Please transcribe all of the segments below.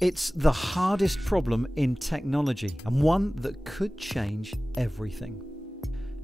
It's the hardest problem in technology and one that could change everything.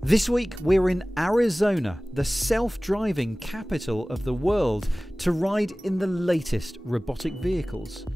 This week, we're in Arizona, the self driving capital of the world, to ride in the latest robotic vehicles.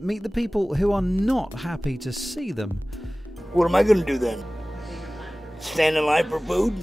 Meet the people who are not happy to see them. What am I going to do then? Stand in line for food?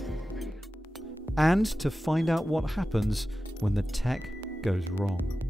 And to find out what happens when the tech goes wrong.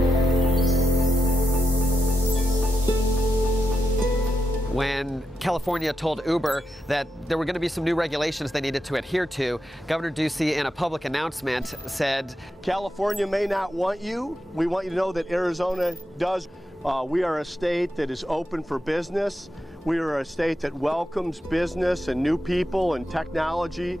California told Uber that there were going to be some new regulations they needed to adhere to, Governor Ducey, in a public announcement, said California may not want you. We want you to know that Arizona does. Uh, we are a state that is open for business. We are a state that welcomes business and new people and technology.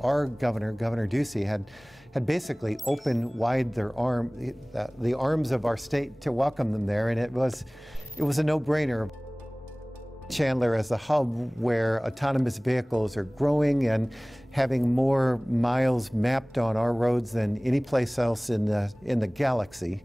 Our governor, Governor Ducey, had had basically opened wide their arm, the, the arms of our state to welcome them there, and it was it was a no-brainer. Chandler as a hub where autonomous vehicles are growing and having more miles mapped on our roads than any place else in the, in the galaxy.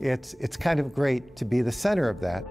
It's, it's kind of great to be the center of that.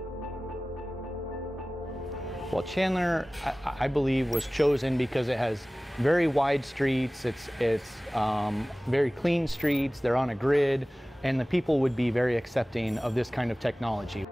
Well, Chandler, I, I believe, was chosen because it has very wide streets, it's, it's um, very clean streets, they're on a grid, and the people would be very accepting of this kind of technology.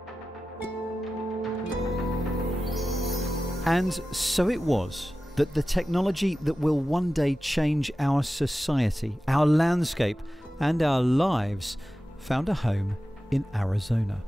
And so it was that the technology that will one day change our society, our landscape, and our lives found a home in Arizona.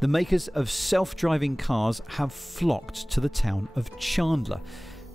The makers of self driving cars have flocked to the town of Chandler,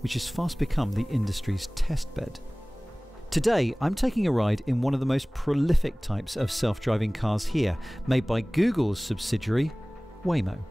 which has fast become the industry's testbed. Today, I'm taking a ride in one of the most prolific types of self driving cars here, made by Google's subsidiary, Waymo.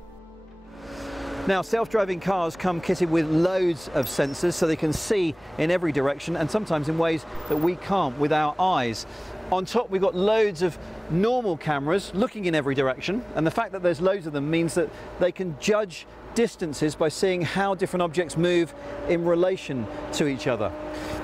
Now, self driving cars come kitted with loads of sensors so they can see in every direction and sometimes in ways that we can't with our eyes. On top, we've got loads of normal cameras looking in every direction, and the fact that there's loads of them means that they can judge distances by seeing how different objects move in relation to each other.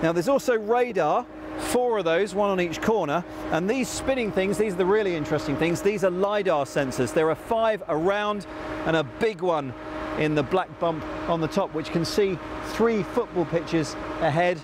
Now, there's also radar four of those, one on each corner. And these spinning things, these are the really interesting things. These are LiDAR sensors. There are five around and a big one in the black bump on the top, which can see three football pitches ahead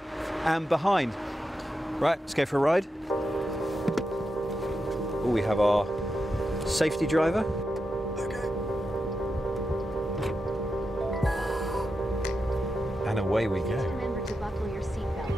and behind. Right, let's go for a ride. Oh, we have our safety driver. Away we go. Remember to buckle your seatbelt.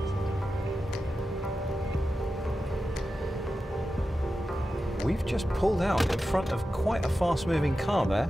We've just pulled out in front of quite a fast moving car there.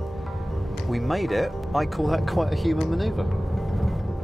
We made it. I call that quite a human maneuver.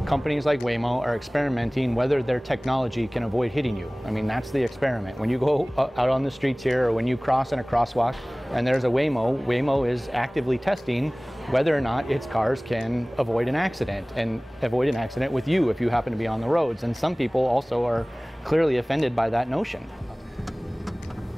Companies like Waymo are experimenting whether their technology can avoid hitting you. I mean, that's the experiment. When you go uh, out on the streets here or when you cross in a crosswalk and there's a Waymo, Waymo is actively testing whether or not its cars can avoid an accident and avoid an accident with you if you happen to be on the roads. And some people also are clearly offended by that notion.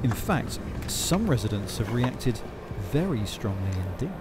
In fact, some residents have reacted very strongly indeed.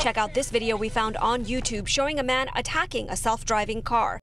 Check out this video we found on YouTube showing a man attacking a self driving car.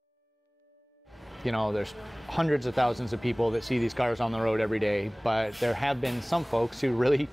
you know, there's hundreds of thousands of people that see these cars on the road every day, but there have been some folks who really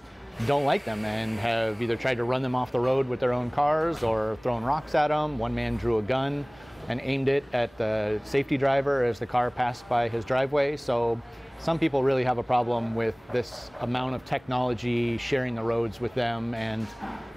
don't like them and have either tried to run them off the road with their own cars or thrown rocks at them. One man drew a gun and aimed it at the safety driver as the car passed by his driveway. So some people really have a problem with this amount of technology sharing the roads with them and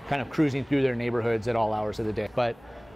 kind of cruising through their neighborhoods at all hours of the day. But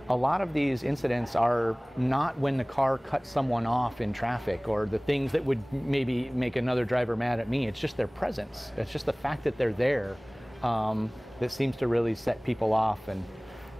a lot of these incidents are not when the car cuts someone off in traffic or the things that would maybe make another driver mad at me. It's just their presence. It's just the fact that they're there um, that seems to really set people off. And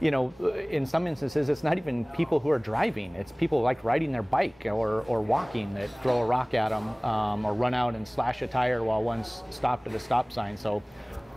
you know, in some instances, it's not even people who are driving. It's people like riding their bike or, or walking that throw a rock at them um, or run out and slash a tire while one's stopped at a stop sign. So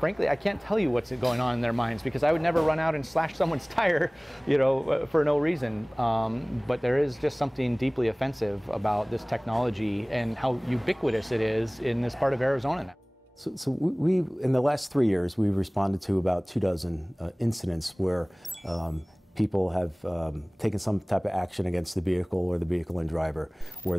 frankly, I can't tell you what's going on in their minds because I would never run out and slash someone's tire, you know, uh, for no reason. Um, but there is just something deeply offensive about this technology and how ubiquitous it is in this part of Arizona now. So, so we, in the last three years, we've responded to about two dozen uh, incidents where um, people have um, taken some type of action against the vehicle or the vehicle and driver, where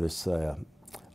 this uh,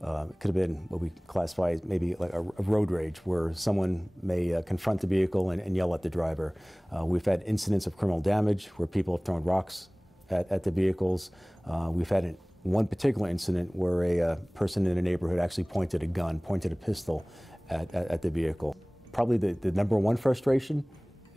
uh, could have been what we classify as maybe like a, a road rage, where someone may uh, confront the vehicle and, and, yell at the driver. Uh, we've had incidents of criminal damage where people have thrown rocks at, at the vehicles. Uh, we've had one particular incident where a person in a neighborhood actually pointed a gun, pointed a pistol at, at, at the vehicle. Probably the, the number one frustration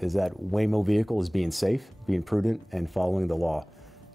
is that Waymo vehicle is being safe, being prudent, and following the law.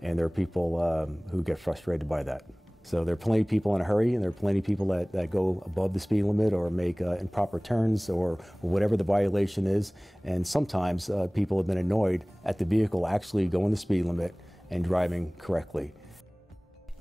And there are people um, who get frustrated by that. So there are plenty of people in a hurry, and there are plenty of people that, that go above the speed limit or make uh, improper turns or, whatever the violation is. And sometimes uh, people have been annoyed at the vehicle actually going the speed limit and driving correctly.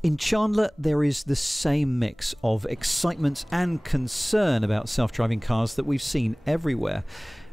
In Chandler, there is the same mix of excitement and concern about self driving cars that we've seen everywhere.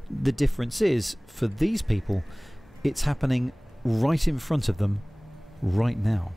The difference is, for these people, it's happening right in front of them right now.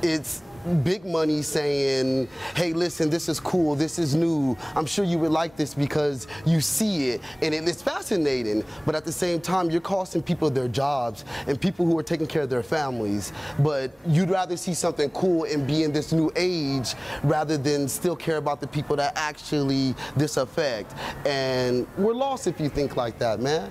It's big money saying, hey, listen, this is cool, this is new. I'm sure you would like this because you see it and it's fascinating. But at the same time, you're costing people their jobs and people who are taking care of their families. But you'd rather see something cool and be in this new age rather than still care about the people that actually this affect. And we're lost if you think like that, man.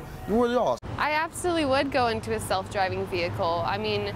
We're lost. I absolutely would go into a self-driving vehicle. I mean,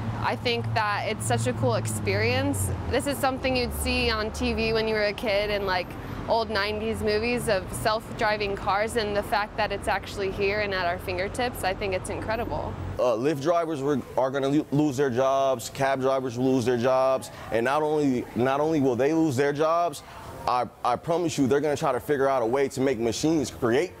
I think that it's such a cool experience. This is something you'd see on TV when you were a kid in like old 90s movies of self-driving cars and the fact that it's actually here and at our fingertips, I think it's incredible. Uh, Lyft drivers were, are going to lose their jobs, cab drivers will lose their jobs, and not only, not only will they lose their jobs, I, I, promise you they're going to try to figure out a way to make machines create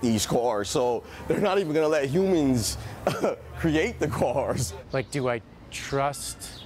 these cars. So they're not even going to let humans create the cars. Like, do I trust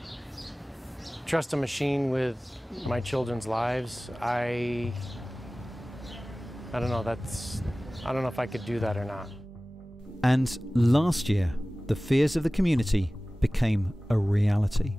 trust a machine with my children's lives. I I don't know. That's I don't know if I could do that or not. And last year, the fears of the community became a reality.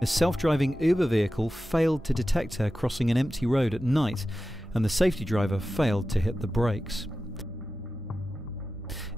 A self driving Uber vehicle failed to detect her crossing an empty road at night, and the safety driver failed to hit the brakes.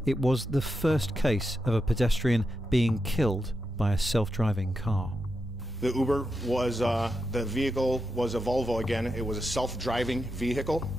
It was the first case of a pedestrian being killed by a self-driving car. The Uber was, uh, the vehicle was a Volvo again. It was a self-driving vehicle.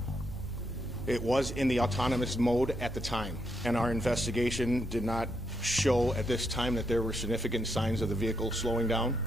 It was in the autonomous mode at the time, and our investigation did not show at this time that there were significant signs of the vehicle slowing down.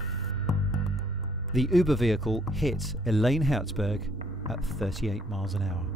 The Uber vehicle hit Elaine Herzberg at 38 miles an hour.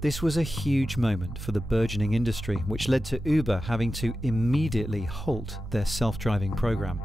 This was a huge moment for the burgeoning industry, which led to Uber having to immediately halt their self driving program.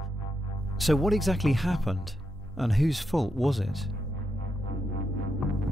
So, what exactly happened, and whose fault was it?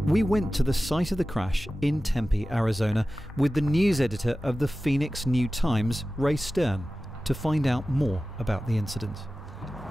We went to the site of the crash in Tempe, Arizona, with the news editor of the Phoenix New Times, Ray Stern, to find out more about the incident.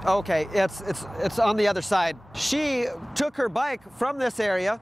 Okay, it's, it's, it's on the other side. She took her bike from this area,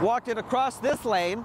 walked it across this lane,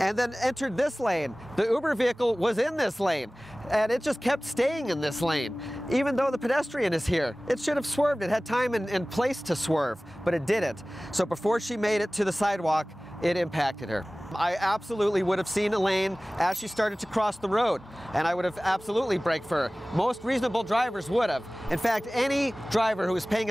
and then entered this lane. The Uber vehicle was in this lane and it just kept staying in this lane, even though the pedestrian is here. It should have swerved. It had time and, and place to swerve, but it didn't. So before she made it to the sidewalk, it impacted her. I absolutely would have seen Elaine as she started to cross the road, and I would have absolutely braked for her. Most reasonable drivers would have. In fact, any driver who was paying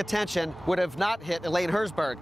attention would have not hit Elaine Herzberg.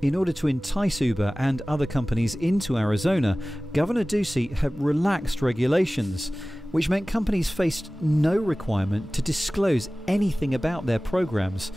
In order to entice Uber and other companies into Arizona, Governor Ducey had relaxed regulations, which meant companies faced no requirement to disclose anything about their programs,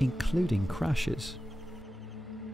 including crashes.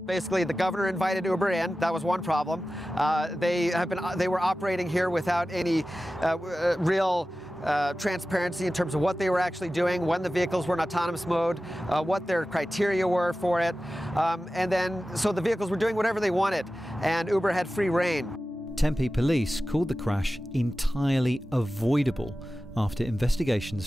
Basically, the governor invited Uber in. That was one problem. Uh, they have been they were operating here without any uh, uh real uh, transparency in terms of what they were actually doing, when the vehicles were in autonomous mode, uh, what their criteria were for it. Um, and then, so the vehicles were doing whatever they wanted, and Uber had free rein. Tempe police called the crash entirely avoidable after investigations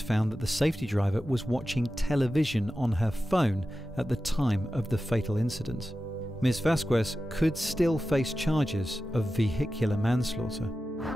found that the safety driver was watching television on her phone at the time of the fatal incident. Ms. Vasquez could still face charges of vehicular manslaughter.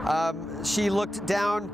Um, she looked down,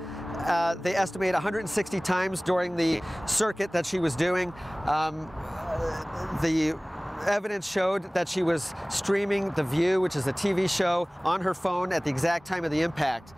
uh, they estimate 160 times during the circuit that she was doing. Um, uh, the evidence showed that she was streaming The View, which is a TV show, on her phone at the exact time of the impact.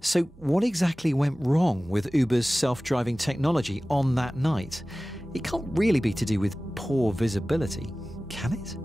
So, what exactly went wrong with Uber's self driving technology on that night? It can't really be to do with poor visibility, can it?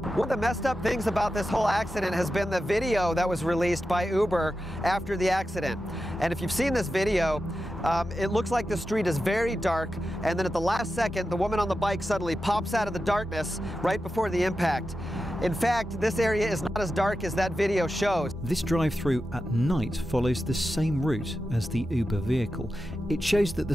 One of the messed up things about this whole accident has been the video that was released by Uber after the accident. And if you've seen this video, um, it looks like the street is very dark, and then at the last second, the woman on the bike suddenly pops out of the darkness right before the impact. In fact, this area is not as dark as that video shows. This drive through at night follows the same route as the Uber vehicle. It shows that the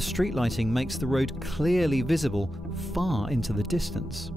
street lighting makes the road clearly visible far into the distance.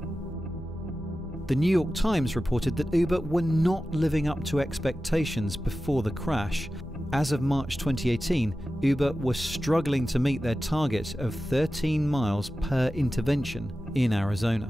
The New York Times reported that Uber were not living up to expectations before the crash. As of March 2018, Uber was struggling to meet their target of 13 miles per intervention in Arizona.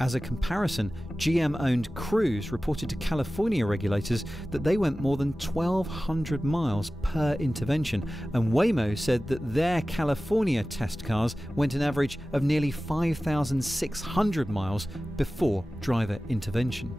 As a comparison, GM owned Cruise reported to California regulators that they went more than 1,200 miles per intervention, and Waymo said that their California test cars went an average of nearly 5,600 miles before driver intervention.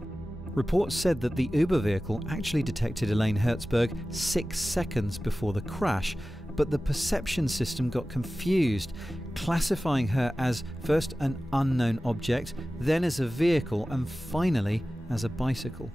Reports said that the Uber vehicle actually detected Elaine Herzberg six seconds before the crash, but the perception system got confused, classifying her as first an unknown object, then as a vehicle, and finally as a bicycle.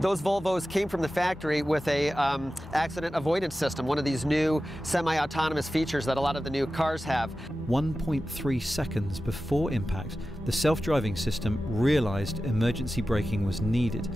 Those Volvos came from the factory with a um, accident avoidance system, one of these new semi-autonomous features that a lot of the new cars have. 1.3 seconds before impact, the self-driving system realized emergency braking was needed.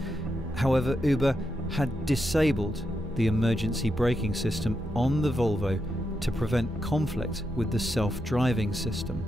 However, Uber had disabled the emergency braking system on the Volvo to prevent conflict with the self-driving system.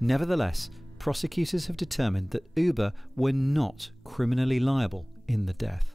Nevertheless, prosecutors have determined that Uber were not criminally liable in the death.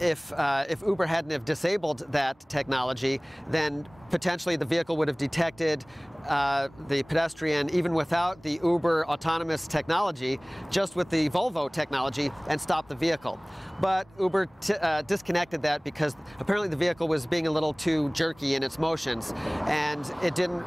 If, uh, if Uber hadn't have disabled that technology, then potentially the vehicle would have detected uh, the pedestrian even without the Uber autonomous technology, just with the Volvo technology, and stopped the vehicle. But Uber uh, disconnected that because apparently the vehicle was being a little too jerky in its motions, and it didn't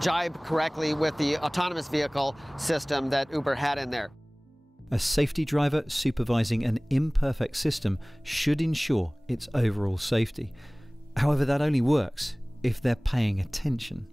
jibe correctly with the autonomous vehicle system that Uber had in there. A safety driver supervising an imperfect system should ensure its overall safety. However, that only works if they're paying attention.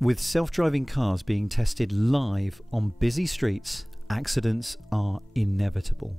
With self driving cars being tested live on busy streets, accidents are inevitable.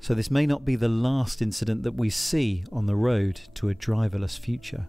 So, this may not be the last incident that we see on the road to a driverless future.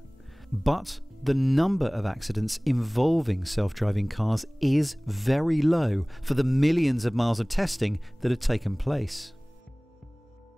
But the number of accidents involving self driving cars is very low for the millions of miles of testing that have taken place.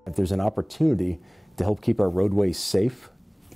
If there's an opportunity to help keep our roadways safe,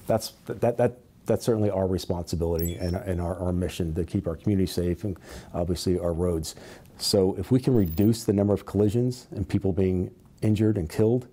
that's, that, that, that's certainly our responsibility and, and our, our mission to keep our community safe and obviously our roads. So if we can reduce the number of collisions and people being injured and killed,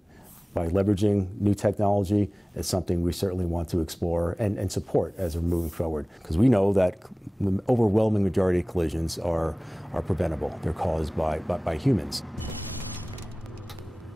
by leveraging new technology is something we certainly want to explore and, and support as we're moving forward. Because we know that the overwhelming majority of collisions are, are preventable. They're caused by, by, by humans.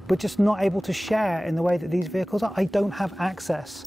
We're just not able to share in the way that these vehicles are. I don't have access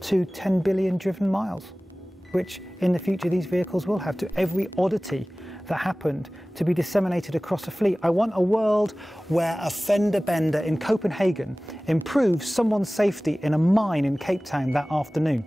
to 10 billion driven miles, which in the future these vehicles will have, to every oddity that happened to be disseminated across a fleet. I want a world where a fender bender in Copenhagen improves someone's safety in a mine in Cape Town that afternoon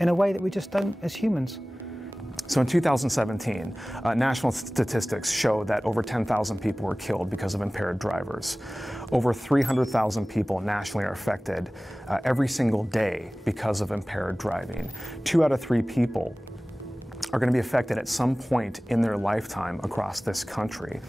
in a way that we just don't as humans. So in 2017, uh, national statistics show that over 10,000 people were killed because of impaired drivers. Over 300,000 people nationally are affected uh, every single day because of impaired driving. Two out of three people are going to be affected at some point in their lifetime across this country.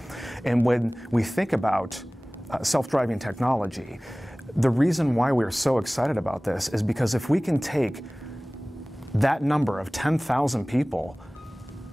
And when we think about uh, self driving technology, The reason why we're so excited about this is because if we can take that number of 10,000 people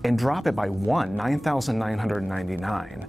and drop it by one, 9,999,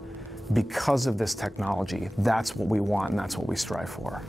because of this technology, that's what we want and that's what we strive for.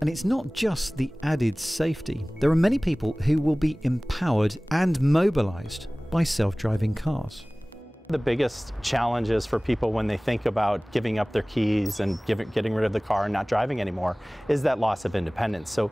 And it's not just the added safety. There are many people who will be empowered and mobilized by self driving cars. The biggest challenges for people when they think about giving up their keys and give, getting rid of the car and not driving anymore is that loss of independence. So,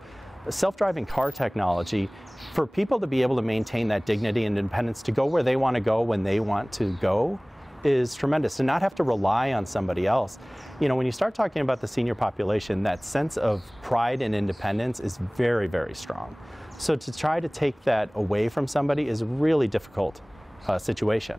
self driving car technology, for people to be able to maintain that dignity and independence to go where they want to go when they want to go, is tremendous. To not have to rely on somebody else. You know, when you start talking about the senior population, that sense of pride and independence is very, very strong. So to try to take that away from somebody is a really difficult uh, situation.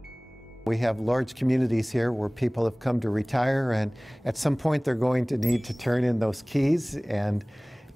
We have large communities here where people have come to retire, and at some point they're going to need to turn in those keys and,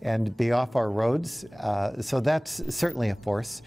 and be off our roads. Uh, so that's certainly a force.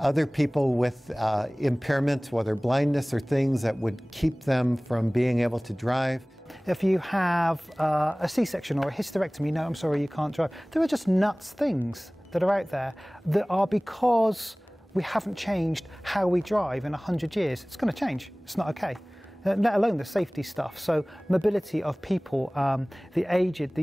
Other people with uh, impairments, whether blindness or things that would keep them from being able to drive. If you have uh, a C section or a hysterectomy, no, I'm sorry, you can't drive. There are just nuts things that are out there that are because we haven't changed how we drive in 100 years. It's going to change. It's not okay. Uh, let alone the safety stuff. So, mobility of people, um, the aged, the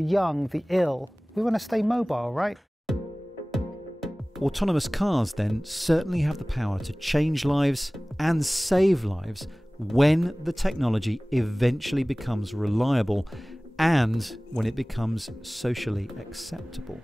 young, the ill. We want to stay mobile, right? Autonomous cars, then, certainly have the power to change lives and save lives when the technology eventually becomes reliable and when it becomes socially acceptable.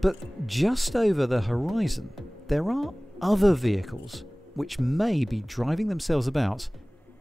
But just over the horizon, there are other vehicles which may be driving themselves about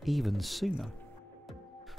even sooner.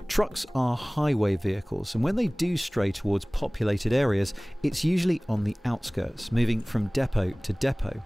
Trucks are highway vehicles, and when they do stray towards populated areas, it's usually on the outskirts, moving from depot to depot.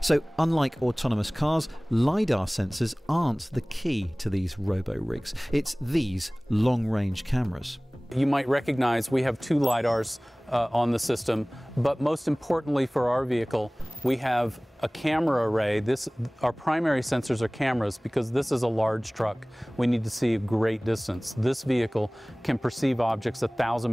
So, unlike autonomous cars, LiDAR sensors aren't the key to these robo rigs, it's these long range cameras. You might recognize we have two LiDARs uh, on the system, but most importantly for our vehicle, we have a camera array. This, our primary sensors are cameras because this is a large truck. We need to see a great distance. This vehicle can perceive objects a thousand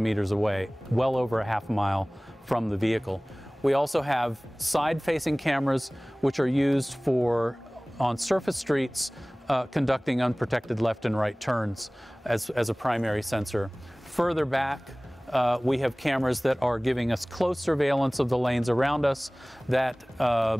meters away, well over a half mile from the vehicle. We also have side-facing cameras which are used for on surface streets uh, conducting unprotected left and right turns as, as a primary sensor. Further back, uh, we have cameras that are giving us close surveillance of the lanes around us that uh,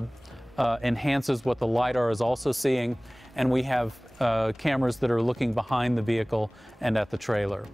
uh, enhances what the LiDAR is also seeing. And we have uh, cameras that are looking behind the vehicle and at the trailer.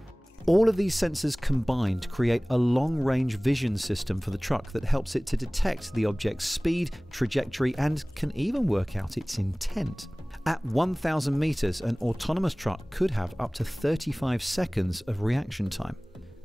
All of these sensors combined create a long range vision system for the truck that helps it to detect the object's speed, trajectory, and can even work out its intent. At 1,000 meters, an autonomous truck could have up to 35 seconds of reaction time.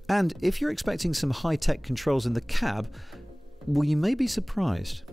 And if you're expecting some high tech controls in the cab, well, you may be surprised.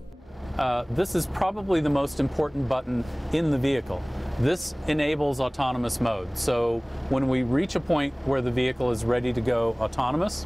Uh, this is probably the most important button in the vehicle. This enables autonomous mode. So when we reach a point where the vehicle is ready to go autonomous,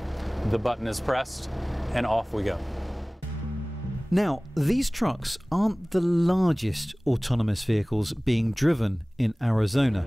the button is pressed and off we go. Now, these trucks aren't the largest autonomous vehicles being driven in Arizona.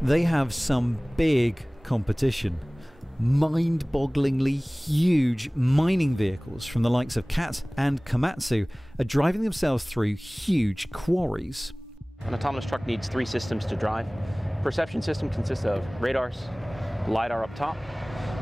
They have some big competition mind bogglingly huge mining vehicles from the likes of CAT and Komatsu are driving themselves through huge quarries. An autonomous truck needs three systems to drive. Perception system consists of radars, LiDAR up top,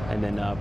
and then a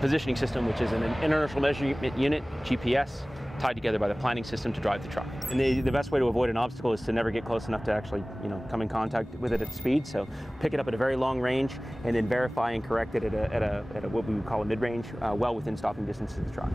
positioning system, which is an inertial measurement unit, GPS, tied together by the planning system to drive the truck. And the, the best way to avoid an obstacle is to never get close enough to actually, you know, come in contact with it at speed. So pick it up at a very long range and then verify and correct it at, a, at, a, at a, what we would call a mid-range, uh, well within stopping distance of the truck.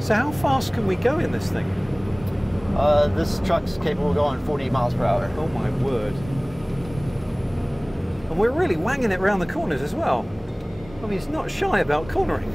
So how fast can we go in this thing? Uh, this truck's capable of going 40 miles per hour. Oh my word. And we're really wanging it around the corners as well. I mean, it's not shy about cornering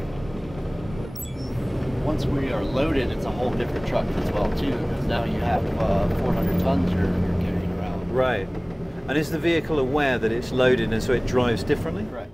once we are loaded, it's a whole different truck as well too, because now you have uh, 400 tons you're, you're, carrying around. Right. And is the vehicle aware that it's loaded and so it drives differently? Right.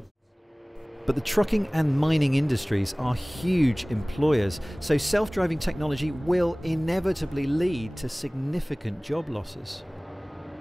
But the trucking and mining industries are huge employers, so self driving technology will inevitably lead to significant job losses.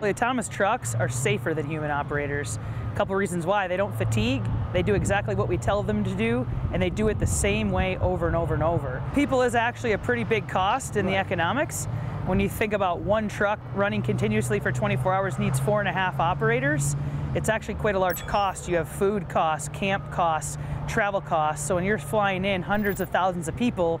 The autonomous trucks are safer than human operators. A couple reasons why. They don't fatigue, They do exactly what we tell them to do, and they do it the same way over and over and over. People is actually a pretty big cost in the economics. When you think about one truck running continuously for 24 hours needs four and a half operators, it's actually quite a large cost. You have food costs, camp costs, travel costs. So when you're flying in hundreds of thousands of people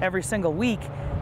every single week,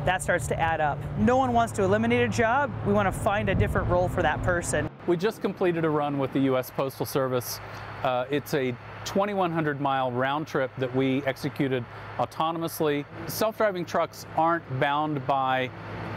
that starts to add up. No one wants to eliminate a job. We want to find a different role for that person. We just completed a run with the U.S. Postal Service. Uh, it's a 2,100 mile round trip that we executed autonomously. Self-driving trucks aren't bound by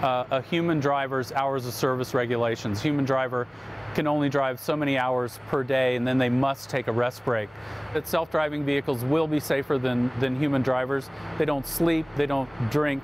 uh, a human driver's hours of service regulations. Human driver can only drive so many hours per day and then they must take a rest break. That self-driving vehicles will be safer than, than human drivers. They don't sleep, they don't drink,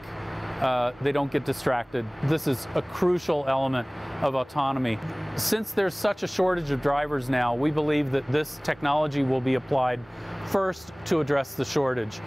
uh, they don't get distracted. This is a crucial element of autonomy. Since there's such a shortage of drivers now, we believe that this technology will be applied first to address the shortage.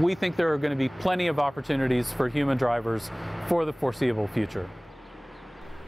We think there are going to be plenty of opportunities for human drivers for the foreseeable future.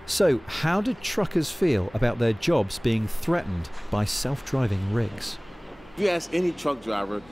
So, how do truckers feel about their jobs being threatened by self driving rigs? If you ask any truck driver,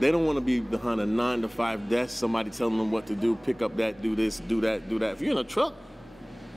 they don't want to be behind a nine to five desk, somebody telling them what to do, pick up that, do this, do that, do that. If you're in a truck,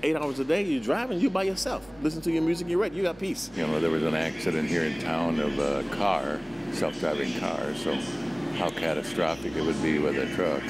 eight hours a day, you're driving, you're by yourself. Listen to your music, you're right, you got peace. You know, there was an accident here in town of a car, self-driving car, so how catastrophic it would be with a truck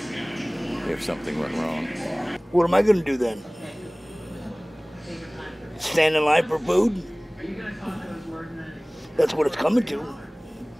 if something went wrong. What am I going to do then? Stand in line for food? That's what it's coming to.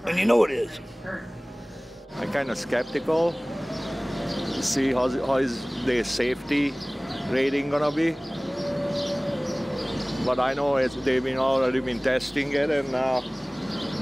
And you know it is. I'm kind of skeptical. See how how is the safety rating gonna be? But I know it's, they've been already been testing it, and uh,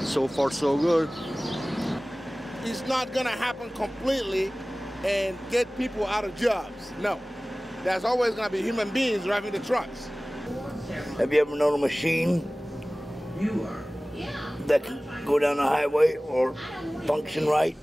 so far so good. It's not gonna happen completely and get people out of jobs. No, there's always gonna be human beings driving the trucks. Have you ever known a machine that can go down the highway or function right?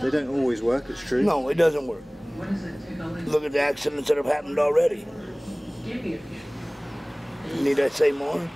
They don't always work, it's true. No, it doesn't work. Look at the accidents that have happened already. Need I say more?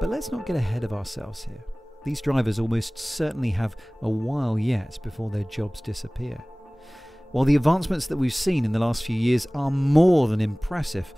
But let's not get ahead of ourselves here. These drivers almost certainly have a while yet before their jobs disappear. While the advancements that we've seen in the last few years are more than impressive,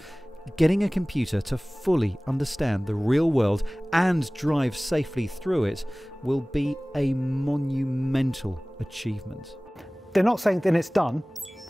getting a computer to fully understand the real world and drive safely through it will be a monumental achievement. They're not saying then it's done,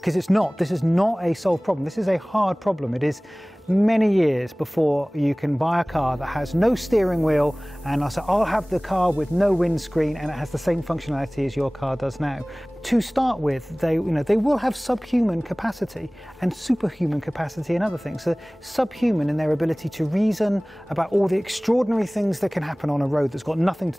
because it's not. This is not a solved problem. This is a hard problem. It is many years before you can buy a car that has no steering wheel and I say I'll have the car with no windscreen and it has the same functionality as your car does now. To start with, they you know they will have subhuman capacity and superhuman capacity and other things. So subhuman in their ability to reason about all the extraordinary things that can happen on a road that's got nothing to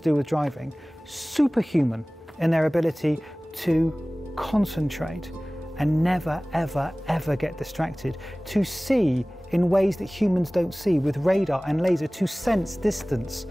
do with driving. Superhuman in their ability to concentrate and never, ever, ever get distracted. To see in ways that humans don't see with radar and laser, to sense distance.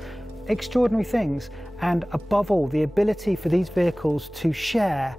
Extraordinary things. And above all, the ability for these vehicles to share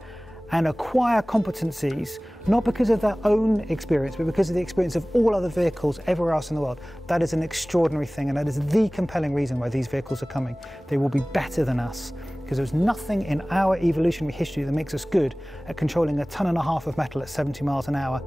and acquire competencies, not because of their own experience, but because of the experience of all other vehicles everywhere else in the world. That is an extraordinary thing, and that is the compelling reason why these vehicles are coming. They will be better than us, because there's nothing in our evolutionary history that makes us good at controlling a ton and a half of metal at 70 miles an hour.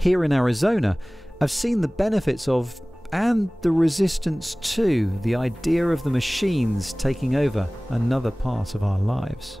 Here in Arizona, I've seen the benefits of and the resistance to the idea of the machines taking over another part of our lives.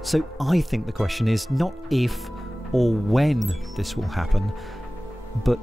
So I think the question is not if or when this will happen, but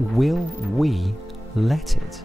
will we let it?